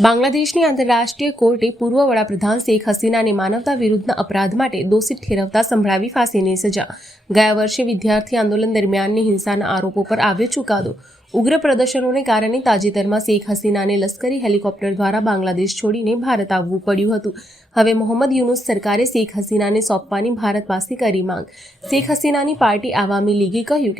બાંગ્લાદેશની આંતરરાષ્ટ્રીય કોર્ટે પૂર્વ વડાપ્રધાન શેખ હસીનાને માનવતા વિરુદ્ધના અપરાધ માટે દોષિત ઠેરવતા સંભળાવી ફાંસીની સજા. ગયા વર્ષે વિદ્યાર્થી આંદોલન દરમિયાનની હિંસાના આરોપો પર આવ્યો ચુકાદો. ઉગ્ર પ્રદર્શનોને કારણે તાજેતરમાં શેખ હસીનાને લશ્કરી હેલિકોપ્ટર દ્વારા બાંગ્લાદેશ છોડીને ભારત આવવું પડ્યું હતું. હવે મોહમ્મદ યુનુસ સરકારે શેખ હસીનાને સોંપવાની ભારત પાસે કરી માંગ. શેખ હસીનાની પાર્ટી આવામી લીગે કહ્યું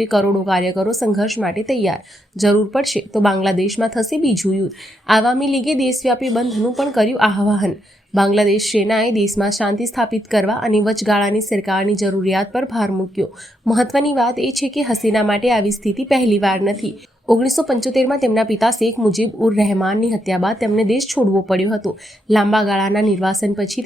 કે કરોડો કાર્યકરો સંઘર્ષ માટે તૈયાર. જરૂર પડશે તો બાંગ્લાદેશમાં થશે બીજું યુદ્ધ. આવામી લીગે દેશવ્યાપી બંધનું પણ કર્યું આહ્વાન બાંગ્લાદેશ સેનાએ દેશમાં શાંતિ સ્થાપિત કરવા અને વચગાળાની સરકારની જરૂરિયાત પર ભાર મૂક્યો. મહત્વની વાત એ છે કે હસીના માટે આવી સ્થિતિ પહેલીવાર નથી. ઓગણીસો પંચોતેરમાં તેમના પિતા શેખ મુજીબ ઉર રહેમાનની હત્યા બાદ તેમને દેશ છોડવો પડ્યો હતો. લાંબા ગાળાના નિર્વાસન પછી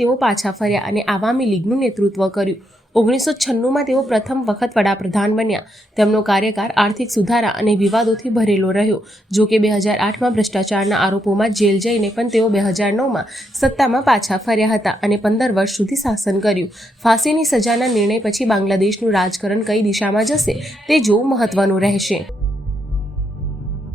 તેઓ પાછા ફર્યા અને આવામી લીગનું નેતૃત્વ કર્યું. ઓગણીસો છન્નુંમાં તેઓ પ્રથમ વખત વડાપ્રધાન બન્યા. તેમનો કાર્યકાળ આર્થિક સુધારા અને વિવાદોથી ભરેલો રહ્યો. જો કે બે હજાર આઠમાં ભ્રષ્ટાચારના આરોપોમાં જેલ જઈને પણ તેઓ બે હજાર નવમાં સત્તામાં પાછા ફર્યા હતા અને પંદર વર્ષ સુધી શાસન કર્યું. ફાંસીની સજાના નિર્ણય પછી બાંગ્લાદેશનું રાજકારણ કઈ દિશામાં જશે તે જોવું મહત્વનું રહેશે.